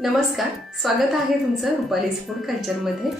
नमस्कार स्वागत आहे तुमचं रुपालीज फूड कल्चरमध्ये.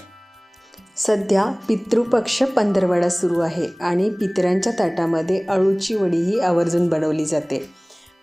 सध्या पितृपक्ष पंधरवडा सुरू आहे आणि पितरांच्या ताटामध्ये अळूची वडी ही आवर्जून बनवली जाते.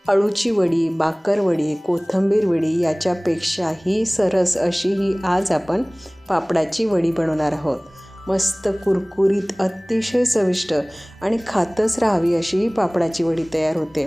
अळूची वडी बाकरवडी कोथिंबीर वडी याच्यापेक्षाही सरस अशी ही आज आपण पापडाची वडी बनवणार आहोत. मस्त कुरकुरीत अतिशय चविष्ट आणि खातच राहावी अशी ही पापडाची वडी तयार होते.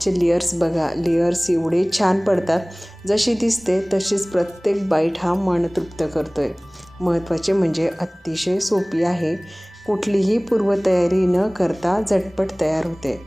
चे लेयर्स बघा लेयर्स एवढे छान पडतात. जशी दिसते तशीच प्रत्येक बाईट हा मन तृप्त करतो आहे महत्त्वाचे म्हणजे अतिशय सोपी आहे. कुठलीही पूर्वतयारी न करता झटपट तयार होते.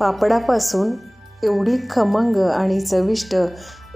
पापडापासून एवढी खमंग आणि चविष्ट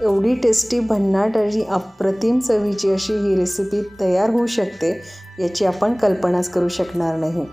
एवढी टेस्टी भन्नाट आणि अप्रतिम चवीची अशी ही रेसिपी तयार होऊ शकते याची आपण कल्पनाच करू शकणार नाही.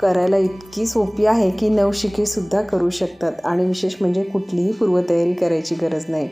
करायला इतकी सोपी आहे की नवशिकेसुद्धा करू शकतात. आणि विशेष म्हणजे कुठलीही पूर्वतयारी करायची गरज नाही.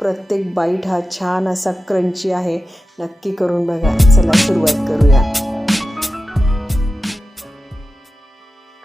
प्रत्येक बाईट हा छान असा क्रंची आहे. नक्की करून बघा. चला सुरुवात करूया.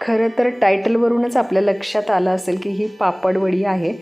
खरं तर टायटलवरूनच आपल्या लक्षात आलं असेल की ही पापडवडी आहे.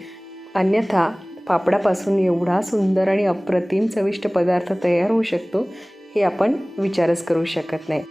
अन्यथा पापडापासून एवढा सुंदर आणि अप्रतिम चविष्ट पदार्थ तयार होऊ शकतो हे आपण विचारच करू शकत नाही.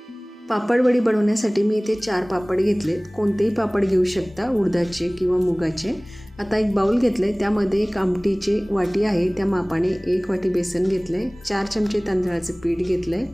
पापडवडी बनवण्यासाठी मी इथे चार पापड घेतलेत. कोणतेही पापड घेऊ शकता उडदाचे किंवा मुगाचे. आता एक बाऊल घेतलं आहे त्यामध्ये एक आमटीची वाटी आहे त्या मापाने एक वाटी बेसन घेतलं आहे चार चमचे तांदळाचं पीठ घेतलं आहे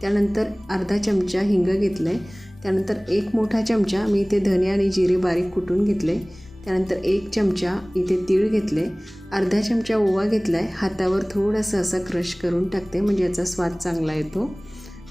त्यानंतर अर्धा चमचा हिंग घेतलं आहे त्यानंतर एक मोठा चमचा मी इथे धने आणि जिरे बारीक कुटून घेतले त्यानंतर एक चमचा इथे तीळ घेतले अर्धा चमचा ओवा घेतला आहे हातावर थोडंसं असं क्रश करून टाकते म्हणजे याचा स्वाद चांगला येतो.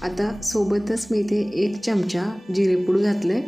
आता सोबतच मी इथे एक चमचा जिरेपूड घातलं आहे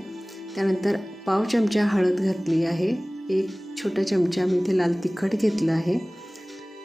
त्यानंतर पाव चमचा हळद घातली आहे. एक छोटा चमचा मी इथे लाल तिखट घेतलं आहे.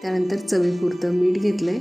त्यानंतर चवीपुरतं मीठ घेतलं आहे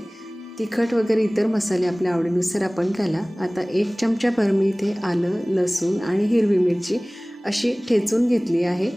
तिखट वगैरे इतर मसाले आपल्या आवडीनुसार आपण घाला. आता एक चमचाभर मी इथे आलं लसूण आणि हिरवी मिरची अशी ठेचून घेतली आहे.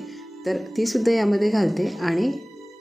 तर तीसुद्धा यामध्ये घालते आणि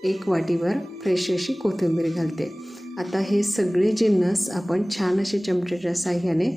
एक वाटीवर फ्रेश अशी कोथिंबीर घालते. आता हे सगळे जिन्नस आपण छान असे चमच्याच्या साह्याने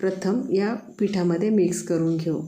प्रथम या पिठामध्ये मिक्स करून घेऊ.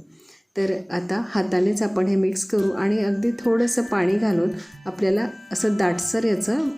तर आता हातानेच आपण हे मिक्स करू आणि अगदी थोडंसं पाणी घालून आपल्याला असं दाटसर याचं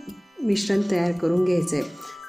मिश्रण तयार करून घ्यायचं आहे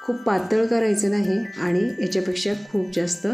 खूप पातळ करायचं नाही आणि याच्यापेक्षा खूप जास्त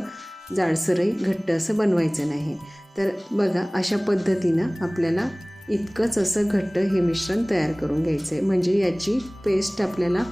जाडसरही घट्ट असं बनवायचं नाही. तर बघा अशा पद्धतीनं आपल्याला इतकंच असं घट्ट हे मिश्रण तयार करून घ्यायचं आहे म्हणजे याची पेस्ट आपल्याला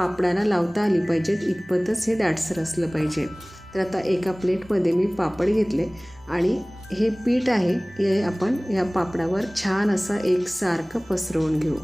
पापडाला लावता आली पाहिजेत. इतपतच हे दाटसर असलं पाहिजे. तर आता एका प्लेटमध्ये मी पापड घेतले आणि हे पीठ आहे हे आपण या पापडावर छान असं एकसारखं पसरवून घेऊ.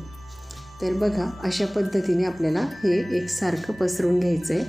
तर बघा अशा पद्धतीने आपल्याला हे एकसारखं पसरवून घ्यायचं आहे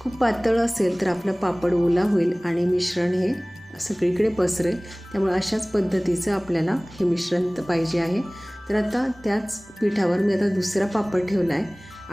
खूप पातळ असेल तर आपलं पापड ओला होईल आणि मिश्रण हे सगळीकडे पसरेल. त्यामुळे अशाच पद्धतीचं आपल्याला हे मिश्रण पाहिजे आहे. तर आता त्याच पिठावर मी आता दुसरा पापड ठेवला आहे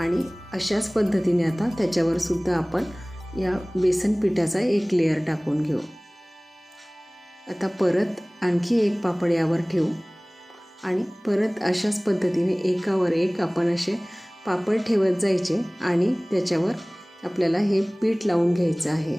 आणि अशाच पद्धतीने आता त्याच्यावर सुद्धा आपण या बेसन पिठाचा एक लेअर टाकून घेऊ. आता परत आणखी एक पापड यावर ठेवू. आणि परत अशाच पद्धतीने एकावर एक आपण असे पापड ठेवत जायचे आणि त्याच्यावर आपल्याला हे पीठ लावून घ्यायचं आहे.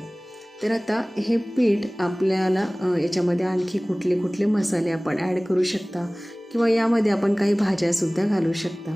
तर आता हे पीठ आपल्याला याच्यामध्ये आणखी कुठले कुठले मसाले आपण ॲड करू शकता? किंवा यामध्ये आपण काही भाज्यासुद्धा घालू शकता.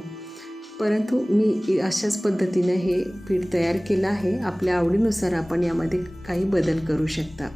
परंतु मी अशाच पद्धतीनं हे पीठ तयार केलं आहे. आपल्या आवडीनुसार आपण यामध्ये काही बदल करू शकता.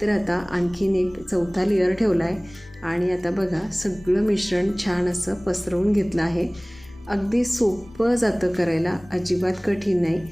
तर आता आणखीन एक चौथा लेअर ठेवला आहे आणि आता बघा सगळं मिश्रण छान असं पसरवून घेतलं आहे. अगदी सोपं जातं करायला अजिबात कठीण नाही.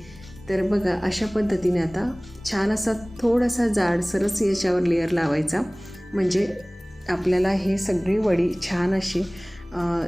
तर बघा अशा पद्धतीने आता छान असा थोडासा जाडसरच याच्यावर लेअर लावायचा. म्हणजे आपल्याला हे सगळी वडी छान अशी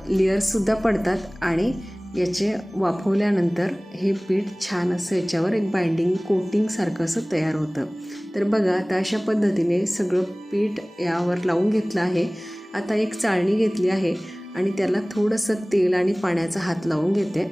लेअरसुद्धा पडतात आणि याचे वाफवल्यानंतर हे पीठ छान असं याच्यावर एक बाइंडिंग कोटिंगसारखं असं तयार होतं. तर बघा आता अशा पद्धतीने सगळं पीठ यावर लावून घेतलं आहे. आता एक चाळणी घेतली आहे आणि त्याला थोडंसं तेल आणि पाण्याचा हात लावून घेते.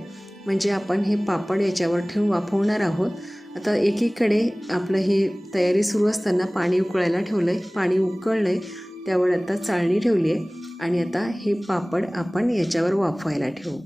म्हणजे आपण हे पापड याच्यावर ठेवून वाफवणार आहोत. आता एकीकडे आपलं हे तयारी सुरू असताना पाणी उकळायला ठेवलं आहे पाणी उकळलं आहे त्यावर आता चाळणी ठेवली आहे. आणि आता हे पापड आपण याच्यावर वाफवायला ठेवू.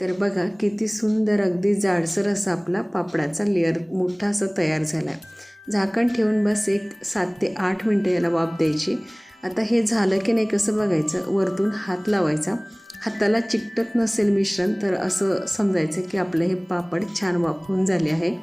तर बघा किती सुंदर अगदी जाडसर असा आपला पापडाचा लेअर मोठा असं तयार झाला आहे झाकण ठेवून बस एक सात ते आठ मिनटं याला वाफ द्यायची. आता हे झालं की नाही कसं बघायचं? वरतून हात लावायचा. हाताला चिकटत नसेल मिश्रण तर असं समजायचं की आपलं हे पापड छान वाफवून झाले आहे.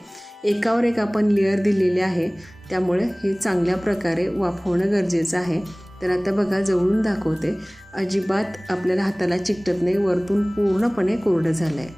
एकावर एक आपण लेअर दिलेले आहे. त्यामुळे हे चांगल्या प्रकारे वाफवणं गरजेचं आहे. तर आता बघा जवळून दाखवते. अजिबात आपल्याला हाताला चिकटत नाही वरतून पूर्णपणे कोरडं झालं आहे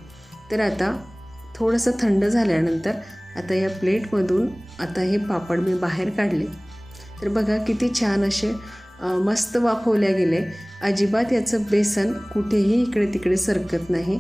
तर आता थोडंसं थंड झाल्यानंतर आता या प्लेटमधून आता हे पापड मी बाहेर काढले. तर बघा किती छान असे मस्त वाफवल्या गेले. अजिबात याचं बेसन कुठेही इकडे तिकडे सरकत नाही.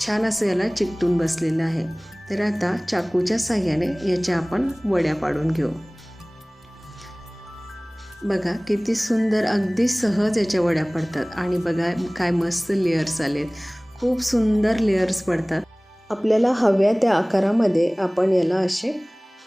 छान असं याला चिकटून बसलेलं आहे. तर आता चाकूच्या साह्याने याच्या आपण वड्या पाडून घेऊ. बघा किती सुंदर अगदी सहज याच्या वड्या पडतात. आणि बघा काय मस्त लेअर्स आलेत. खूप सुंदर लेअर्स पडतात. आपल्याला हव्या त्या आकारामध्ये आपण याला असे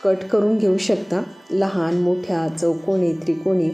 कट करून घेऊ शकता. लहान मोठ्या चौकोणी त्रिकोणी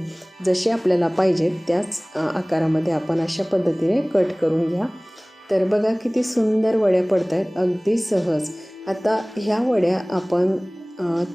जसे आपल्याला पाहिजेत त्याच आकारामध्ये आपण अशा पद्धतीने कट करून घ्या. तर बघा किती सुंदर वड्या पडत आहेत अगदी सहज. आता ह्या वड्या आपण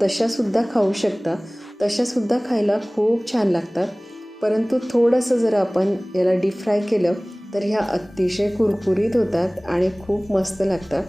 तशासुद्धा खाऊ शकता. तशासुद्धा खायला खूप छान लागतात. परंतु थोडंसं जर आपण याला डीप फ्राय केलं तर ह्या अतिशय कुरकुरीत होतात आणि खूप मस्त लागतात.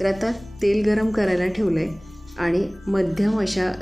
तर आता तेल गरम करायला ठेवलं आहे आणि मध्यम अशा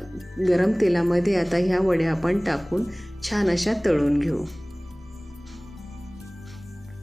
गरम तेलामध्ये आता ह्या वड्या आपण टाकून छान अशा तळून घेऊ.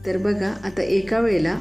तर बघा आता एका वेळेला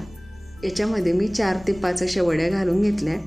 याच्यामध्ये मी चार ते पाच अशा वड्या घालून घेतल्या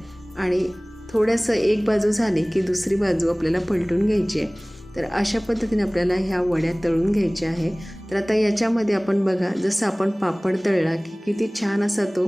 आणि थोडंसं एक बाजू झाली की दुसरी बाजू आपल्याला पलटून घ्यायची आहे. तर अशा पद्धतीने आपल्याला ह्या वड्या तळून घ्यायच्या आहे. तर आता याच्यामध्ये आपण बघा जसं आपण पापड तळला की किती छान असा तो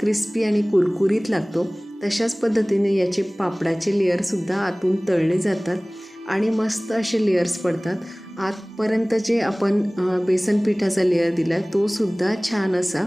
क्रिस्पी आणि कुरकुरीत लागतो तशाच पद्धतीने याचे पापडाचे लेअरसुद्धा आतून तळले जातात आणि मस्त असे लेअर्स पडतात. आतपर्यंत जे आपण बेसन पिठाचा लेअर दिला तोसुद्धा छान असा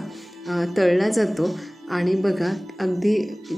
तळला जातो. आणि बघा अगदी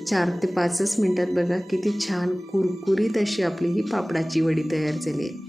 चार ते पाचच मिनटात बघा किती छान कुरकुरीत अशी आपली ही पापडाची वडी तयार झाली आहे.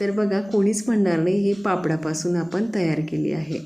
तर बघा कोणीच म्हणणार नाही ही पापडापासून आपण तयार केली आहे.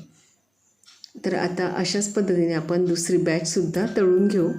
तर आता अशाच पद्धतीने आपण दुसरी बॅचसुद्धा तळून घेऊ.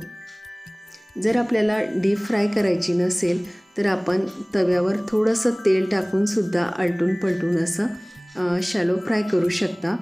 जर आपल्याला डीप फ्राय करायची नसेल तर आपण तव्यावर थोडंसं तेल टाकूनसुद्धा आलटून पलटून असं शॅलो फ्राय करू शकता.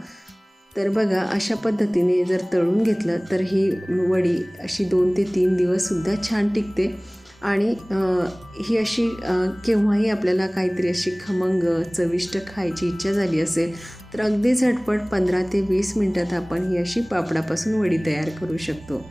तर बघा अशा पद्धतीने जर तळून घेतलं तर ही वडी अशी दोन ते तीन दिवससुद्धा छान टिकते. आणि ही अशी केव्हाही आपल्याला काहीतरी अशी खमंग चविष्ट खायची इच्छा झाली असेल तर अगदी झटपट पंधरा ते वीस मिनटात आपण ही अशी पापडापासून वडी तयार करू शकतो.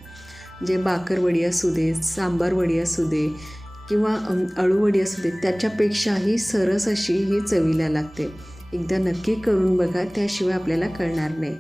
जे बाकरवडी असू दे सांबार वडी असू दे किंवा अळूवडी असू दे त्याच्यापेक्षाही सरस अशी ही चवीला लागते. एकदा नक्की करून बघा त्याशिवाय आपल्याला कळणार नाही.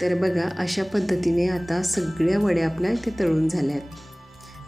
तर बघा अशा पद्धतीने आता सगळ्या वड्या आपल्या इथे तळून झाल्यात.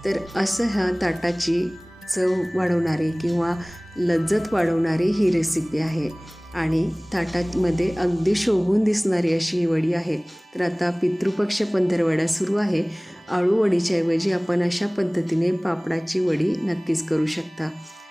तर असं ह्या ताटाची चव वाढवणारी किंवा लज्जत वाढवणारी ही रेसिपी आहे. आणि ताटामध्ये अगदी शोभून दिसणारी अशी ही वडी आहे. तर आता पितृपक्ष पंधरवडा सुरू आहे. आळू वडीच्या ऐवजी आपण अशा पद्धतीने पापडाची वडी नक्कीच करू शकता.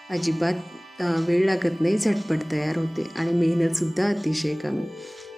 अजिबात वेळ लागत नाही झटपट तयार होते आणि मेहनतसुद्धा अतिशय कमी.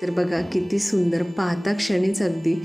तर बघा किती सुंदर पाहता क्षणीच अगदी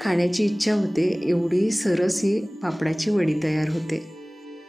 खाण्याची इच्छा होते एवढी सरस ही पापडाची वडी तयार होते.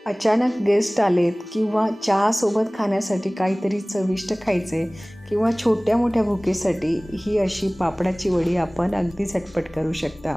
अचानक गेस्ट आलेत किंवा चहासोबत खाण्यासाठी काहीतरी चविष्ट खायचे किंवा छोट्या मोठ्या भुकेसाठी ही अशी पापडाची वडी आपण अगदी झटपट करू शकता.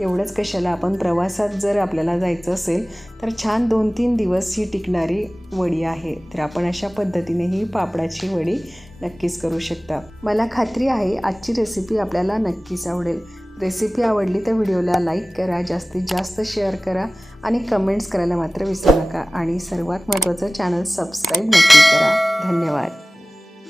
एवढंच कशाला आपण प्रवासात जर आपल्याला जायचं असेल तर छान दोन तीन दिवस ही टिकणारी वडी आहे. तर आपण अशा पद्धतीने ही पापडाची वडी नक्कीच करू शकता. मला खात्री आहे आजची रेसिपी आपल्याला नक्कीच आवडेल. रेसिपी आवडली तर व्हिडिओला लाईक करा जास्तीत जास्त शेअर करा आणि कमेंट्स करायला मात्र विसरू नका. आणि सर्वात महत्त्वाचं चॅनल सबस्क्राईब नक्की करा. धन्यवाद.